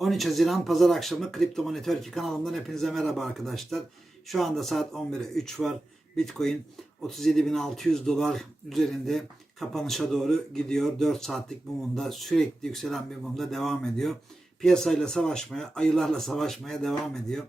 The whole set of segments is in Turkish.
13 Haziran Pazar akşamı Kripto Money Turkey kanalımdan hepinize merhaba arkadaşlar. Şu anda saat 11'e 3 var. Bitcoin 37.600 dolar üzerinde kapanışa doğru gidiyor. 4 saatlik mumunda sürekli yükselen bir mumda devam ediyor. Piyasayla savaşmaya, ayılarla savaşmaya devam ediyor.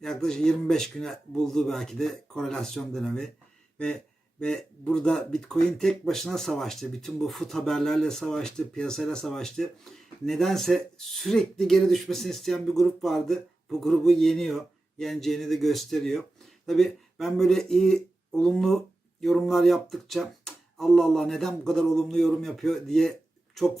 Yaklaşık 25 güne buldu belki de korelasyon dönemi ve ve burada Bitcoin tek başına savaştı. Bütün bu fut haberlerle savaştı, piyasayla savaştı. Nedense sürekli geri düşmesini isteyen bir grup vardı. Bu grubu yeniyor. Yeneceğini de gösteriyor. Tabi ben böyle iyi, olumlu yorumlar yaptıkça Allah Allah neden bu kadar olumlu yorum yapıyor diye çok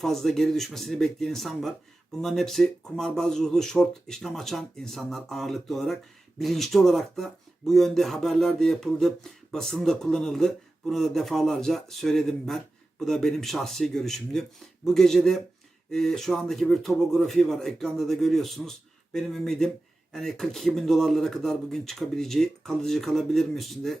fazla geri düşmesini bekleyen insan var. Bunların hepsi kumarbaz ruhlu short işlem açan insanlar ağırlıklı olarak. Bilinçli olarak da bu yönde haberler de yapıldı. Basında kullanıldı. Bunu da defalarca söyledim ben. Bu da benim şahsi görüşümdü. Bu gecede e, şu andaki bir topografi var. Ekranda da görüyorsunuz. Benim ümidim yani 42 bin dolarlara kadar bugün çıkabileceği kalıcı kalabilir mi üstünde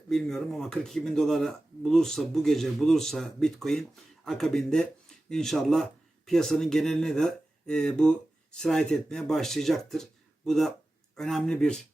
bilmiyorum ama 42 bin dolara bulursa bu gece bulursa Bitcoin akabinde inşallah piyasanın geneline de e, bu sirayet etmeye başlayacaktır. Bu da önemli bir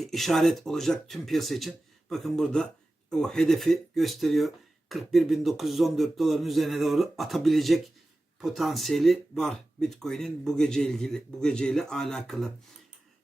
işaret olacak tüm piyasa için. Bakın burada o hedefi gösteriyor. 41.914 doların üzerine doğru atabilecek potansiyeli var Bitcoin'in bu gece ilgili bu geceyle alakalı.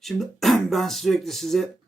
Şimdi ben sürekli size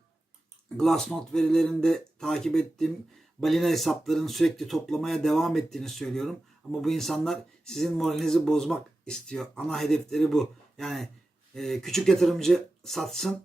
Glassnode verilerinde takip ettiğim balina hesaplarının sürekli toplamaya devam ettiğini söylüyorum. Ama bu insanlar sizin moralinizi bozmak istiyor. Ana hedefleri bu. Yani e, küçük yatırımcı satsın,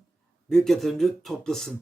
büyük yatırımcı toplasın.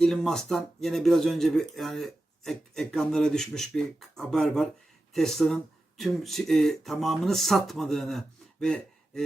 Elon Musk'tan yine biraz önce bir yani ek, ekranlara düşmüş bir haber var. Tesla'nın tüm e, tamamını satmadığını ve e,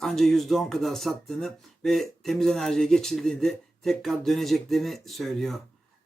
ancak %10 kadar sattığını ve temiz enerjiye geçildiğinde tekrar döneceklerini söylüyor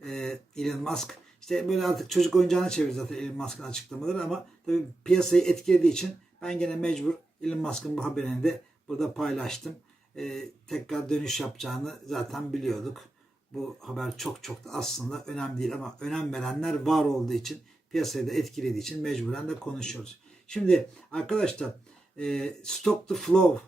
e, Elon Musk. İşte böyle artık çocuk oyuncağına çevirdi zaten Elon Musk'ın açıklamaları ama tabii piyasayı etkilediği için ben gene mecbur Elon Musk'ın bu haberini de burada paylaştım. E, tekrar dönüş yapacağını zaten biliyorduk. Bu haber çok çok da aslında önemli değil ama önem verenler var olduğu için piyasayı da etkilediği için mecburen de konuşuyoruz. Şimdi arkadaşlar e, stock to flow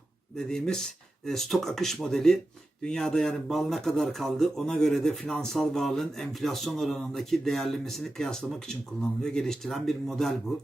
dediğimiz e, stok akış modeli dünyada yani mal ne kadar kaldı ona göre de finansal varlığın enflasyon oranındaki değerlemesini kıyaslamak için kullanılıyor. Geliştirilen bir model bu.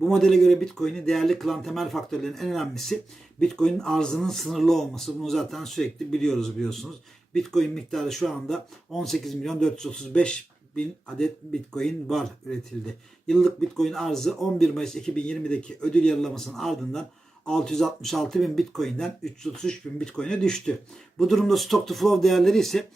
Bu modele göre Bitcoin'i değerli kılan temel faktörlerin en önemlisi Bitcoin'in arzının sınırlı olması. Bunu zaten sürekli biliyoruz biliyorsunuz. Bitcoin miktarı şu anda 18 milyon 435 bin adet Bitcoin var üretildi. Yıllık Bitcoin arzı 11 Mayıs 2020'deki ödül yarılamasının ardından 666 bin Bitcoin'den 333 bin Bitcoin'e düştü. Bu durumda stock to flow değerleri ise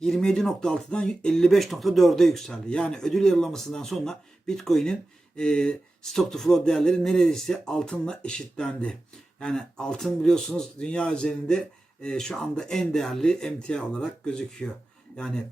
27.6'dan 55.4'e yükseldi. Yani ödül yarılamasından sonra Bitcoin'in e, stock to flow değerleri neredeyse altınla eşitlendi. Yani altın biliyorsunuz dünya üzerinde e, şu anda en değerli emtia olarak gözüküyor. Yani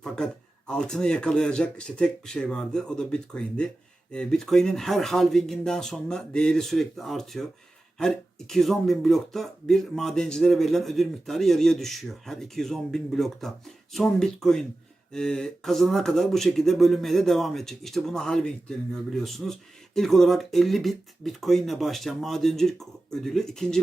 fakat altını yakalayacak işte tek bir şey vardı. O da Bitcoin'di. E, Bitcoin'in her halvinginden sonra değeri sürekli artıyor. Her 210 bin blokta bir madencilere verilen ödül miktarı yarıya düşüyor. Her 210 bin blokta. Son Bitcoin e, kazanana kadar bu şekilde bölünmeye de devam edecek. İşte buna halving deniliyor biliyorsunuz. İlk olarak 50 bit Bitcoin ile başlayan madencilik ödülü ikinci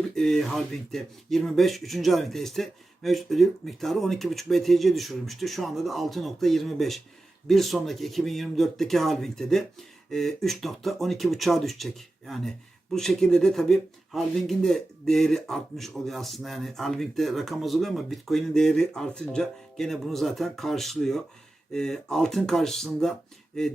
e, halvingde 25, üçüncü halvingde ise mevcut ödül miktarı 12.5 BTC düşürülmüştü. Şu anda da 6.25. Bir sonraki 2024'teki halvingde de e, 3.12.5'a düşecek. Yani bu şekilde de tabi halvingin de değeri artmış oluyor aslında. Yani halvingde rakam azalıyor ama Bitcoin'in değeri artınca gene bunu zaten karşılıyor. E, altın karşısında e,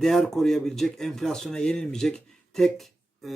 değer koruyabilecek, enflasyona yenilmeyecek tek e,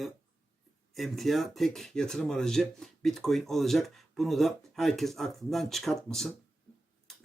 emtia, tek yatırım aracı Bitcoin olacak. Bunu da herkes aklından çıkartmasın.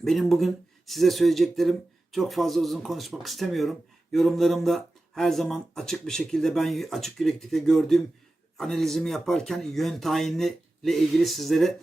Benim bugün size söyleyeceklerim çok fazla uzun konuşmak istemiyorum. Yorumlarımda her zaman açık bir şekilde ben açık yüreklikle gördüğüm analizimi yaparken yön tayini ile ilgili sizlere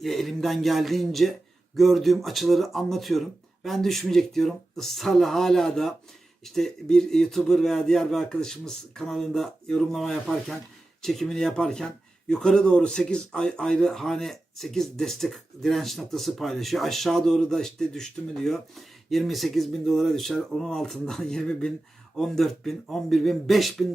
elimden geldiğince gördüğüm açıları anlatıyorum. Ben düşmeyecek diyorum. Israrla hala da işte bir YouTuber veya diğer bir arkadaşımız kanalında yorumlama yaparken, çekimini yaparken yukarı doğru 8 ayrı hane 8 destek direnç noktası paylaşıyor. Aşağı doğru da işte düştü mü diyor. 28 bin dolara düşer. Onun altından 20 bin, 14 bin, 11 bin, 5 bin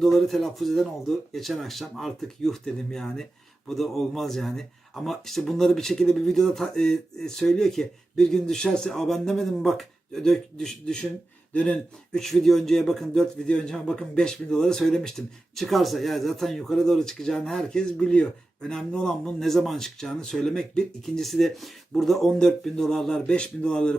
doları telaffuz eden oldu. Geçen akşam artık yuh dedim yani. Bu da olmaz yani. Ama işte bunları bir şekilde bir videoda ta- e, e, söylüyor ki bir gün düşerse Aa ben demedim bak dö- düş- düşün dönün 3 video önceye bakın 4 video önceye bakın 5000 dolara söylemiştim. Çıkarsa ya zaten yukarı doğru çıkacağını herkes biliyor. Önemli olan bunun ne zaman çıkacağını söylemek bir. İkincisi de burada 14 bin dolarlar 5 bin dolarları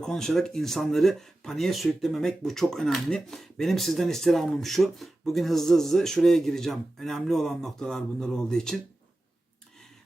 konuşarak insanları paniğe sürüklememek bu çok önemli. Benim sizden istirhamım şu. Bugün hızlı hızlı şuraya gireceğim. Önemli olan noktalar bunlar olduğu için.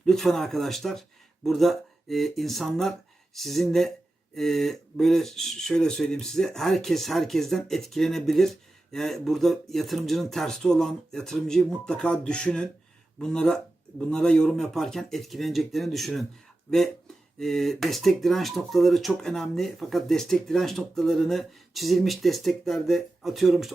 Lütfen arkadaşlar burada e, insanlar sizinle e, böyle şöyle söyleyeyim size herkes herkesten etkilenebilir. Yani burada yatırımcının tersi olan yatırımcıyı mutlaka düşünün. Bunlara bunlara yorum yaparken etkileneceklerini düşünün ve e, destek direnç noktaları çok önemli. Fakat destek direnç noktalarını çizilmiş desteklerde atıyorum işte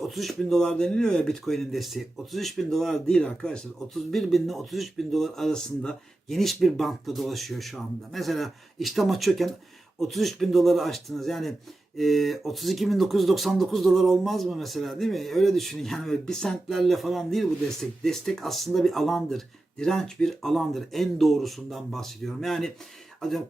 33 bin dolar deniliyor ya Bitcoin'in desteği. 33 bin dolar değil arkadaşlar. 31 bin ile 33 bin dolar arasında geniş bir bantta dolaşıyor şu anda. Mesela işlem açıyorken 33 bin doları açtınız. Yani e, 32.999 dolar olmaz mı mesela değil mi? Öyle düşünün yani bir sentlerle falan değil bu destek. Destek aslında bir alandır. Direnç bir alandır. En doğrusundan bahsediyorum. Yani atıyorum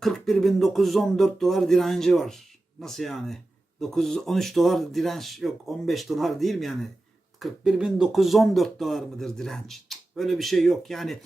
41.914 dolar direnci var. Nasıl yani? 913 dolar direnç yok. 15 dolar değil mi yani? 41.914 dolar mıdır direnç? Böyle bir şey yok. Yani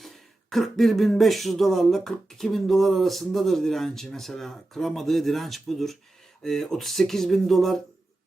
41.500 dolarla 42.000 dolar arasındadır direnci mesela. Kıramadığı direnç budur. Ee, 38.000 dolar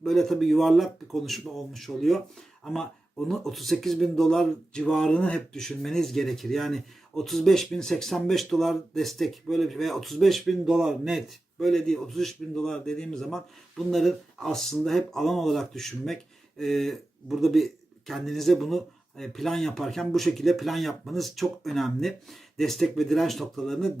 böyle tabii yuvarlak bir konuşma olmuş oluyor. Ama onu 38 bin dolar civarını hep düşünmeniz gerekir. Yani 35 bin 85 dolar destek böyle bir veya 35 bin dolar net böyle değil 33 bin dolar dediğimiz zaman bunları aslında hep alan olarak düşünmek e, burada bir kendinize bunu e, plan yaparken bu şekilde plan yapmanız çok önemli. Destek ve direnç noktalarını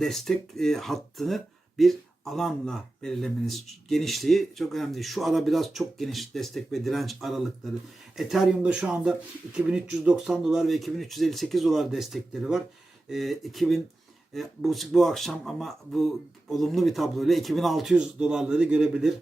destek e, hattını bir alanla belirlemeniz genişliği çok önemli. Şu ara biraz çok geniş destek ve direnç aralıkları. Ethereum'da şu anda 2390 dolar ve 2358 dolar destekleri var. E, 2000 e, bu, bu akşam ama bu olumlu bir tabloyla 2600 dolarları görebilir.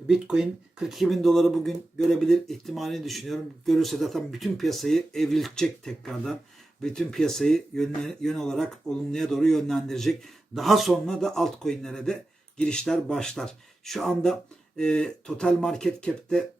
Bitcoin 42 bin doları bugün görebilir ihtimalini düşünüyorum. Görürse zaten bütün piyasayı evriltecek tekrardan. Bütün piyasayı yön, yön olarak olumluya doğru yönlendirecek. Daha sonra da altcoin'lere de girişler başlar. Şu anda e, total market cap'te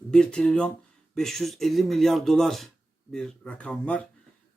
1 trilyon 550 milyar dolar bir rakam var.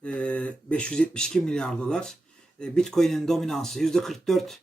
E, 572 milyar dolar. E, Bitcoin'in dominansı %44,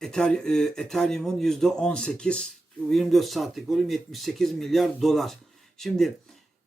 Ether, e, Ethereum'un %18, 24 saatlik volüm 78 milyar dolar. Şimdi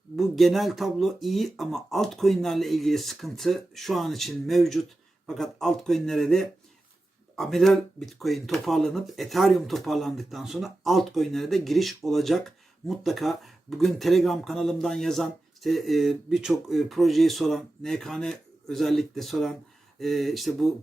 bu genel tablo iyi ama altcoin'lerle ilgili sıkıntı şu an için mevcut. Fakat altcoin'lere de amiral Bitcoin toparlanıp Ethereum toparlandıktan sonra altcoin'lere de giriş olacak. Mutlaka bugün Telegram kanalımdan yazan işte e, birçok e, projeyi soran NKN özellikle soran e, işte bu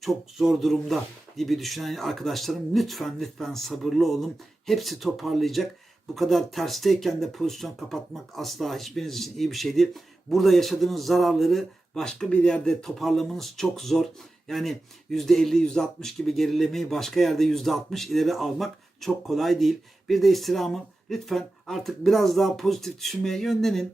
çok zor durumda gibi düşünen arkadaşlarım lütfen lütfen sabırlı olun. Hepsi toparlayacak. Bu kadar tersteyken de pozisyon kapatmak asla hiçbiriniz için iyi bir şey değil. Burada yaşadığınız zararları başka bir yerde toparlamanız çok zor. Yani %50, %60 gibi gerilemeyi başka yerde %60 ileri almak çok kolay değil. Bir de istirhamım lütfen artık biraz daha pozitif düşünmeye yönlenin.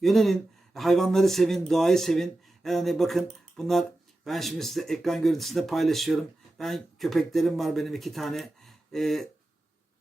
Yönelin. Hayvanları sevin, doğayı sevin. Yani bakın bunlar ben şimdi size ekran görüntüsünde paylaşıyorum. Ben köpeklerim var benim iki tane. Ee,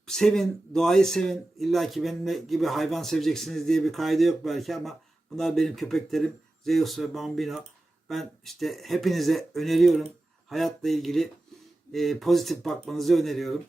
sevin, doğayı sevin. İlla ki benimle gibi hayvan seveceksiniz diye bir kaydı yok belki ama bunlar benim köpeklerim. Zeus ve Bambino. Ben işte hepinize öneriyorum. Hayatla ilgili e, pozitif bakmanızı öneriyorum.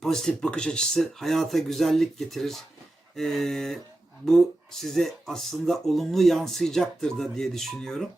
Pozitif bakış açısı hayata güzellik getirir. E, bu size aslında olumlu yansıyacaktır da diye düşünüyorum.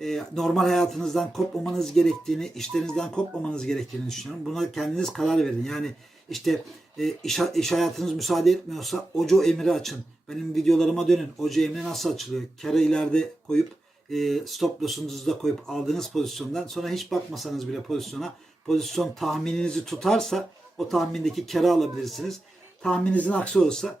E, normal hayatınızdan kopmamanız gerektiğini, işlerinizden kopmamanız gerektiğini düşünüyorum. Buna kendiniz karar verin. Yani işte e, iş, iş hayatınız müsaade etmiyorsa Oco emri açın. Benim videolarıma dönün. Oco emri nasıl açılıyor? Kara ileride koyup e, stop loss'unuzu da koyup aldığınız pozisyondan sonra hiç bakmasanız bile pozisyona pozisyon tahmininizi tutarsa o tahmindeki kara alabilirsiniz. Tahmininizin aksi olursa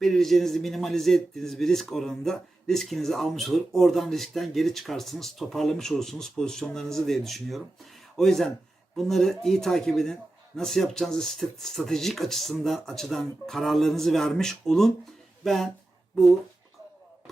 belirleyeceğinizi minimalize ettiğiniz bir risk oranında riskinizi almış olur. Oradan riskten geri çıkarsınız. Toparlamış olursunuz pozisyonlarınızı diye düşünüyorum. O yüzden bunları iyi takip edin. Nasıl yapacağınızı st- stratejik açısından açıdan kararlarınızı vermiş olun. Ben bu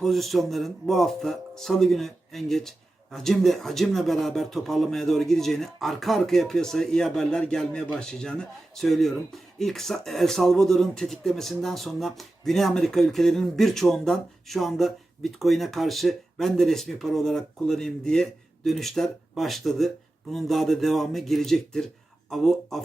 pozisyonların bu hafta salı günü en geç hacimle, hacimle beraber toparlamaya doğru gideceğini, arka arkaya piyasaya iyi haberler gelmeye başlayacağını söylüyorum. İlk El Salvador'un tetiklemesinden sonra Güney Amerika ülkelerinin birçoğundan şu anda Bitcoin'e karşı ben de resmi para olarak kullanayım diye dönüşler başladı. Bunun daha da devamı gelecektir. Bu e,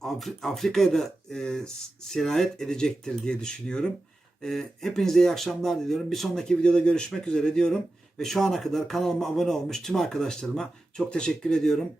Afri- Afrika'ya da e, sirayet edecektir diye düşünüyorum. E, Hepinize iyi akşamlar diliyorum. Bir sonraki videoda görüşmek üzere diyorum. Ve şu ana kadar kanalıma abone olmuş tüm arkadaşlarıma çok teşekkür ediyorum.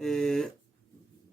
E,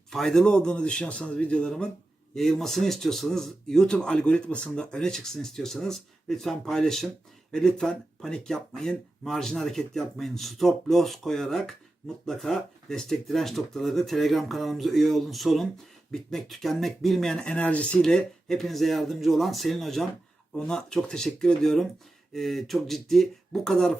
faydalı olduğunu düşünüyorsanız videolarımın yayılmasını istiyorsanız YouTube algoritmasında öne çıksın istiyorsanız lütfen paylaşın ve lütfen panik yapmayın, marjin hareket yapmayın. Stop loss koyarak mutlaka destek direnç noktaları Telegram kanalımıza üye olun sorun. Bitmek tükenmek bilmeyen enerjisiyle hepinize yardımcı olan Selin Hocam. Ona çok teşekkür ediyorum. Ee, çok ciddi bu kadar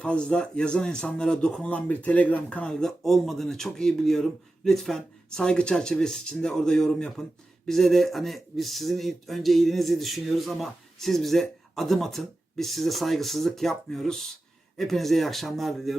fazla yazan insanlara dokunulan bir Telegram kanalı da olmadığını çok iyi biliyorum. Lütfen saygı çerçevesi içinde orada yorum yapın. Bize de hani biz sizin önce iyiliğinizi düşünüyoruz ama siz bize adım atın. Biz size saygısızlık yapmıyoruz. Hepinize iyi akşamlar diliyorum.